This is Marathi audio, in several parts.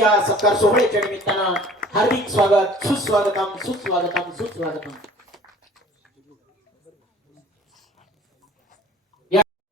या सत्कार सोहळ्याच्या निमित्तानं हार्दिक स्वागत सुस्वागतम सुस्वागतम सुस्वागतम.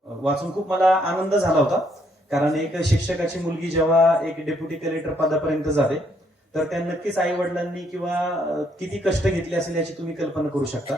वाचून खूप मला आनंद झाला होता. कारण एक शिक्षकाची मुलगी जेव्हा एक डेप्युटी कलेक्टर पदापर्यंत जाते तर त्या नक्कीच आई वडिलांनी किंवा किती कष्ट घेतले असेल याची तुम्ही कल्पना करू शकता.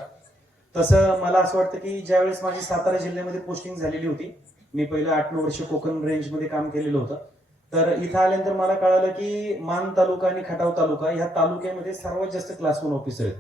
तसं मला असं वाटतं की ज्यावेळेस माझी सातारा जिल्ह्यामध्ये पोस्टिंग झालेली होती मी पहिलं आठ नऊ वर्ष कोकण रेंजमध्ये काम केलेलं होतं. तर इथं आल्यानंतर मला कळालं की मान तालुका आणि खटाव तालुका ह्या तालुक्यामध्ये सर्वात जास्त क्लास वन ऑफिसर आहेत.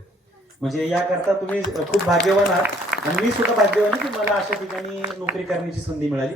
म्हणजे याकरता तुम्ही खूप भाग्यवान आहात. आणि मी सुद्धा भाग्यवान आहे की मला अशा ठिकाणी नोकरी करण्याची संधी मिळाली.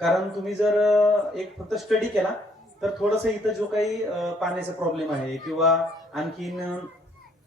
कारण तुम्ही जर एक फक्त स्टडी केला तर थोडंसं इथं जो काही पाण्याचा प्रॉब्लेम आहे किंवा आणखीन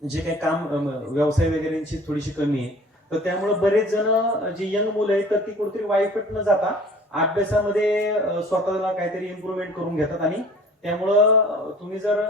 जे काही काम व्यवसाय वगैरेची थोडीशी कमी आहे तर त्यामुळे बरेच जण जी यंग मुलं आहेत तर ती कुठेतरी वाईफट न जाता अभ्यासामध्ये स्वतःला काहीतरी इम्प्रुव्हमेंट करून घेतात आणि त्यामुळं तुम्ही जर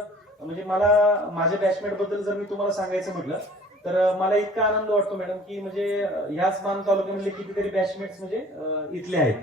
म्हणजे मला माझ्या बॅचमेटबद्दल जर मी तुम्हाला सांगायचं म्हटलं तर मला इतका आनंद वाटतो मॅडम की म्हणजे ह्याच मान तालुक्यामधले कितीतरी बॅचमेट्स म्हणजे इथले आहेत.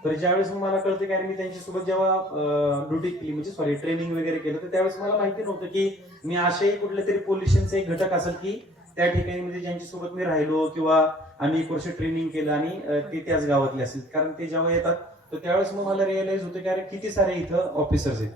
तर ज्यावेळेस मला कळतं की अरे मी त्यांच्यासोबत जेव्हा ड्युटी केली म्हणजे सॉरी ट्रेनिंग वगैरे केलं तर त्यावेळेस मला माहिती नव्हतं की मी असेही कुठल्या तरी पोल्युशनचा एक घटक असेल की त्या ठिकाणी म्हणजे ज्यांच्यासोबत मी राहिलो किंवा आम्ही एक वर्ष ट्रेनिंग केलं आणि ते त्याच गावातले असतील. कारण ते जेव्हा येतात तर त्यावेळेस मग मला रिअलाइज होतं की अरे किती सारे इथं ऑफिसर्स आहेत.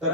तर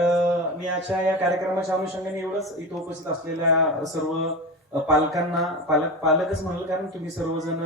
मी आजच्या या कार्यक्रमाच्या अनुषंगाने एवढंच इथं उपस्थित असलेल्या सर्व पालकांना पालक पालकच म्हणाल कारण तुम्ही सर्वजण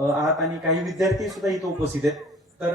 आहात आणि काही विद्यार्थी सुद्धा इथं उपस्थित आहेत. तर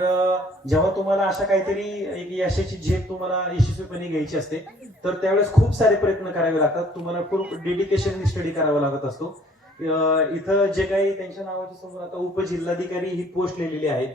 जेव्हा तुम्हाला अशा काहीतरी एक यशाची झेप तुम्हाला यशस्वीपणे घ्यायची असते तर त्यावेळेस खूप सारे प्रयत्न करावे लागतात. तुम्हाला खूप डेडिकेशन स्टडी करावा लागत असतो. इथं जे काही त्यांच्या नावाच्या समोर आता उपजिल्हाधिकारी ही पोस्ट लिहिलेली आहे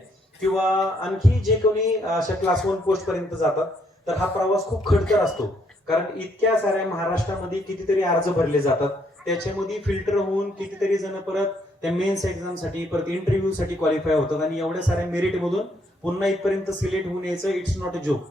किंवा आणखी जे कोणी अशा क्लास वन पोस्ट पर्यंत जातात तर हा प्रवास खूप खडतर असतो. कारण इतक्या साऱ्या महाराष्ट्रामध्ये कितीतरी अर्ज भरले जातात. त्याच्यामध्ये फिल्टर होऊन कितीतरी जण परत त्या मेन्स एक्झामसाठी परत इंटरव्ह्यूसाठी क्वालिफाय होतात. आणि एवढ्या साऱ्या मेरिटमधून पुन्हा इथपर्यंत सिलेक्ट होऊन यायचं इट्स नॉट अ जोक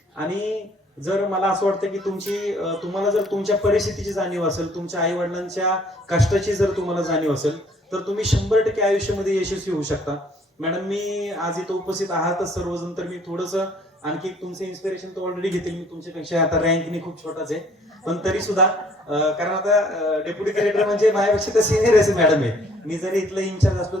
आणि जर मला असं वाटतं की तुमची तुम्हाला जर तुमच्या परिस्थितीची जाणीव असेल तुमच्या आई वडिलांच्या कष्टाची जर तुम्हाला जाणीव असेल तर तुम्ही शंभर टक्के आयुष्यामध्ये यशस्वी होऊ शकता. मॅडम मी आज इथं उपस्थित आहातच सर्वजण तर मी थोडस आणखी तुमचं इन्स्पिरेशन तर ऑलरेडी घेतील. मी तुमच्यापेक्षा आता रँकने खूप छोटाच आहे. पण तरी सुद्धा कारण आता डेप्युटी कलेक्टर म्हणजे माझ्यापेक्षा तर सिनियर असे मॅडम आहे. मी जरी इथलं इन्चार्ज असलो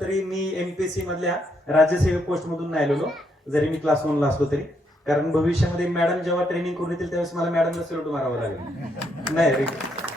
तरी मी एमपीएससी मधल्या राज्यसेवक पोस्ट मधून नाही आलेलो. जरी मी क्लास वनला असलो तरी. कारण भविष्यामध्ये मॅडम जेव्हा ट्रेनिंग करून येतील त्यावेळेस मला मॅडमला सल्यूट मारावं लागेल. नाही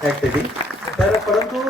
ऍक्च्युली तर परंतु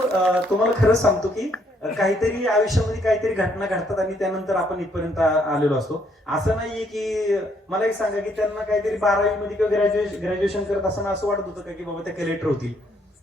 तुम्हाला खरंच सांगतो की काहीतरी आयुष्यामध्ये काहीतरी घटना घडतात आणि त्यानंतर आपण इथपर्यंत आलेलो असतो. असं नाहीये की मला एक सांगा की त्यांना काहीतरी बारावी मध्ये किंवा ग्रॅज्युएशन ग्रॅज्युएशन करत असताना असं वाटत होतं का की बाबा त्या कलेक्टर होतील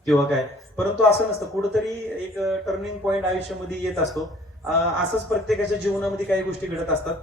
किंवा काय? परंतु असं नसतं. कुठंतरी एक टर्निंग पॉईंट आयुष्यामध्ये येत असतो. असंच प्रत्येकाच्या जीवनामध्ये काही गोष्टी घडत असतात.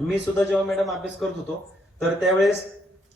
मी सुद्धा जेव्हा मॅडम अभ्यास करत होतो तर त्यावेळेस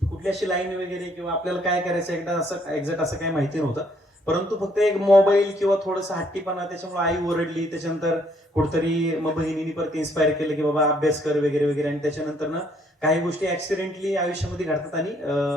कुठल्याशी लाईन वगैरे किंवा आपल्याला काय करायचं एकदा असं एक्झॅक्ट असं काही माहिती नव्हतं. परंतु फक्त एक मोबाईल किंवा थोडंसं हट्टीपणा त्याच्यामुळे आई ओरडली. त्याच्यानंतर कुठतरी मग बहिणीने परत इन्स्पायर केलं की बाबा अभ्यास कर वगैरे वगैरे. आणि त्याच्यानंतर ना काही गोष्टी ऍक्सिडेंटली आयुष्यामध्ये घडतात आणि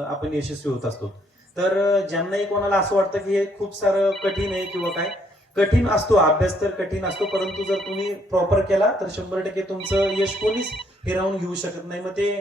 आपण यशस्वी होत असतो. तर ज्यांनाही कोणाला असं वाटतं की हे खूप सारं कठीण आहे किंवा काय कठीण असतो. अभ्यास तर कठीण असतो. परंतु जर तुम्ही प्रॉपर केला तर शंभर टक्के तुमचं यश कोणीच फिरावून घेऊ शकत नाही. मग ते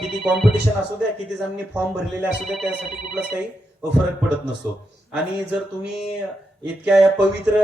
किती कॉम्पिटिशन असू द्या किती जणांनी फॉर्म भरलेले असू द्या त्यासाठी कुठलाच काही फरक पडत नसतो. आणि जर तुम्ही इतक्या या पवित्र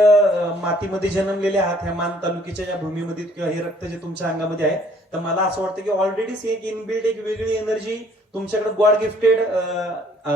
मातीमध्ये जन्मलेले आहात ह्या मान तालुक्याच्या या भूमीमध्ये किंवा हे रक्त जे तुमच्या अंगामध्ये आहे तर मला असं वाटतं की ऑलरेडीच एक इनबिल्ड एक वेगळी एनर्जी तुमच्याकडे गॉड गिफ्टेड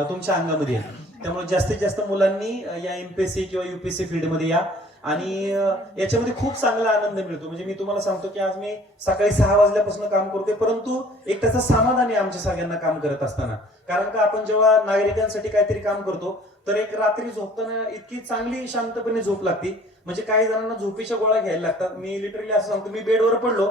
तुमच्या अंगामध्ये आहे. त्यामुळे जास्तीत जास्त मुलांनी या एमपीएससी किंवा युपीएससी फील्डमध्ये या. आणि याच्यामध्ये खूप चांगला आनंद मिळतो. म्हणजे मी तुम्हाला सांगतो की आज मी सकाळी सहा वाजल्यापासून काम करतोय परंतु एक त्याचा समाधान आहे आमच्या सगळ्यांना काम करत असताना. कारण का आपण जेव्हा नागरिकांसाठी काहीतरी काम करतो तर एक रात्री झोपताना इतकी चांगली शांतपणे झोप लागते. म्हणजे काही जणांना झोपेच्या गोळ्या घ्यायला लागतात. मी लिटरली असं सांगतो मी बेडवर पडलो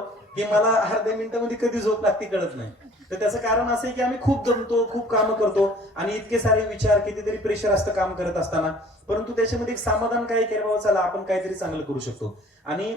की मला अर्ध्या मिनिटामध्ये कधी झोप लागते कळत नाही. तर त्याचं कारण असं आहे की आम्ही खूप जमतो खूप काम करतो आणि इतके सारे विचार कितीतरी प्रेशर असतं काम करत असताना. परंतु त्याच्यामध्ये एक समाधान काय केलं बाबा चला आपण काहीतरी चांगलं करू शकतो. आणि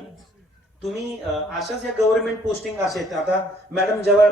तुम्ही अशाच या गव्हर्नमेंट पोस्टिंग अशा आहेत. आता मॅडम जेव्हा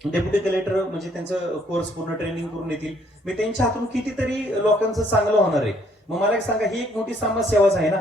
डेप्युटी कलेक्टर म्हणजे त्यांचं कोर्स पूर्ण ट्रेनिंग करून येतील मी त्यांच्या हातून कितीतरी लोकांचं चांगलं होणार आहे. मग मला एक सांगा ही एक मोठी समाजसेवाच आहे ना?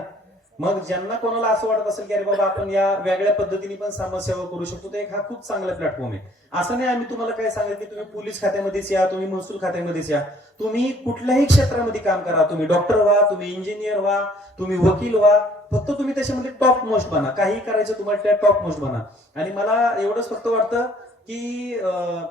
मग ज्यांना कोणाला असं वाटत असेल की अरे बाबा आपण या वेगळ्या पद्धतीने पण समाजसेवा करू शकतो तर एक हा खूप चांगला प्लॅटफॉर्म आहे. असं नाही आम्ही तुम्हाला काय सांगेल की तुम्ही पोलीस खात्यामध्येच या तुम्ही महसूल खात्यामध्येच या. तुम्ही कुठल्याही क्षेत्रामध्ये काम करा. तुम्ही डॉक्टर व्हा तुम्ही इंजिनियर व्हा तुम्ही वकील व्हा. फक्त तुम्ही त्याच्यामध्ये टॉप मोस्ट बना. काही करायचं तुम्हाला त्या टॉप मोस्ट बना. आणि मला एवढंच फक्त वाटतं की अं,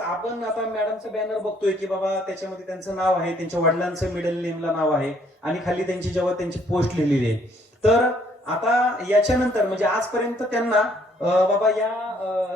आपण आता मॅडमचं बॅनर बघतोय की बाबा त्याच्यामध्ये त्यांचं नाव आहे त्यांच्या वडिलांचं मिडल नेमला नाव आहे आणि खाली त्यांची जेव्हा त्यांची पोस्ट लिहिलेली आहे. तर आता याच्यानंतर म्हणजे आजपर्यंत त्यांना बाबा या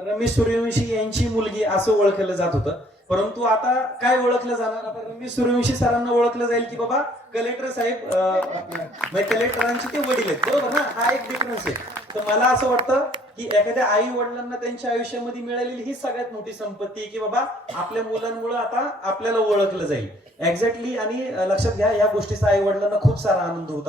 रमेश सूर्यवंशी यांची मुलगी असं ओळखलं जात होतं. परंतु आता काय ओळखलं जाणार? आता रमेश सूर्यवंशी सरांना ओळखलं जाईल की बाबा कलेक्टर साहेब म्हणजे कलेक्टरांचे ते वडील आहेत. बरोबर ना? हा एक डिफरन्स आहे. तर मला असं वाटतं की एखाद्या आई वडिलांना त्यांच्या आयुष्यामध्ये मिळालेली ही सगळ्यात मोठी संपत्ती की बाबा आपल्या मुलांमुळे आता आपल्याला ओळखलं जाईल. एक्झॅक्टली आणि लक्षात घ्या या गोष्टीचा आई वडिलांना खूप सारा आनंद होत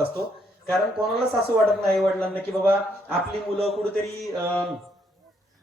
असतो. कारण कोणालाच असं वाटत नाही आई वडिलांना की बाबा आपली मुलं कुठेतरी अं,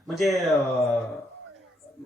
म्हणजे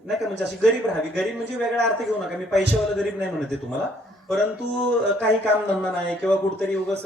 नाही का म्हणजे अशी गरीब राहावी. गरीब म्हणजे वेगळा अर्थ घेऊ नका. मी पैशावाला गरीब नाही म्हणते तुम्हाला. परंतु काही काम धंदा नाही किंवा कुठतरी उगाच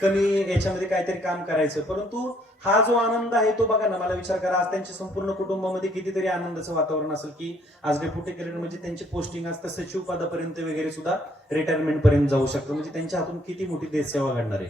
कमी याच्यामध्ये काहीतरी काम करायचं. परंतु हा जो आनंद आहे तो बघा ना मला विचार करा आज त्यांच्या संपूर्ण कुटुंबामध्ये कितीतरी आनंदाचं वातावरण असेल की आज डेप्युटी कलेक्टर म्हणजे त्यांची पोस्टिंग असतं सचिव पदापर्यंत वगैरे सुद्धा रिटायरमेंट पर्यंत जाऊ शकतं. म्हणजे त्यांच्या हातून किती मोठी देशसेवा घडणार आहे.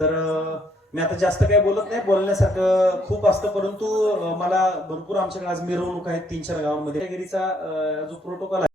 तर मी आता जास्त काही बोलत नाही बोलण्यासारखं खूप असतं परंतु मला भरपूर आमच्याकडे आज मिरवणूक आहेत तीन चार गावांमध्ये. जो प्रोटोकॉल आहे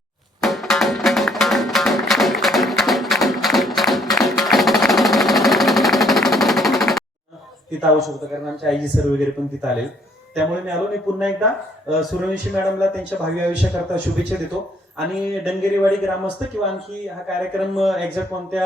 तिथं आवश्यक होतं कारण आमचे आईजी सर वगैरे पण तिथं आले. त्यामुळे मी आलो मी पुन्हा एकदा सूर्यवंशी मॅडमला त्यांच्या भावी आयुष्याकरता शुभेच्छा देतो. आणि डंगेरीवाडी ग्रामस्थ किंवा आणखी हा कार्यक्रम एक्झॅक्ट कोणत्या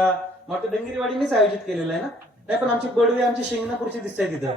वाटतं डंगेरीवाडीनेच आयोजित केलेला आहे ना? नाही पण आमची बडवे आमची शेंगणापूरची दिसते तिथं.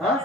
हा?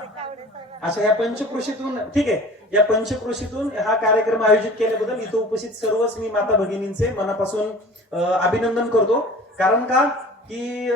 अच्छा या पंचक्रोशीतून ठीक आहे. या पंचक्रोशीतून हा कार्यक्रम आयोजित केल्याबद्दल इथं उपस्थित सर्वच मी माता भगिनींचे मनापासून अभिनंदन करतो. कारण का? की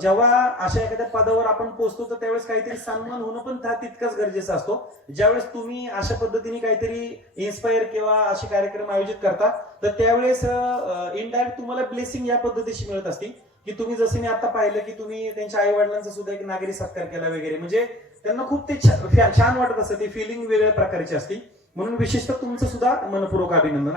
जेव्हा अशा एखाद्या पदावर आपण पोहोचतो तर त्यावेळेस काहीतरी सन्मान होणं पण तितकाच गरजेचं असतो. ज्यावेळेस तुम्ही अशा पद्धतीने काहीतरी इन्स्पायर किंवा असे कार्यक्रम आयोजित करता तर त्यावेळेस इनडायरेक्ट तुम्हाला ब्लेसिंग या पद्धतीशी मिळत असते की तुम्ही जसं मी आता पाहिलं की तुम्ही त्यांच्या आई वडिलांचा सुद्धा एक नागरी सत्कार केला वगैरे. म्हणजे त्यांना खूप ते छान वाटत असतं. ते फिलिंग वेगळ्या प्रकारची असते. म्हणून विशेषतः तुमचं सुद्धा मनपूर्वक अभिनंदन.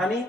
आणि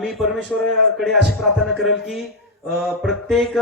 मी परमेश्वराकडे अशी प्रार्थना करेल की प्रत्येक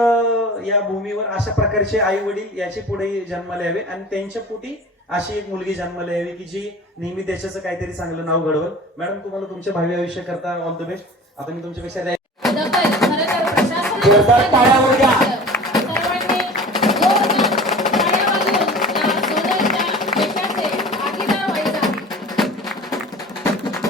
या भूमीवर अशा प्रकारचे आई वडील याचे पुढे जन्माला यावे आणि त्यांच्या पोटी अशी एक मुलगी जन्माला यावी की जी नेहमी देशाचं काहीतरी चांगलं नाव घडवल. मॅडम तुम्हाला तुमच्या भावी आयुष्य करता ऑल द बेस्ट आता मी तुमच्यापेक्षा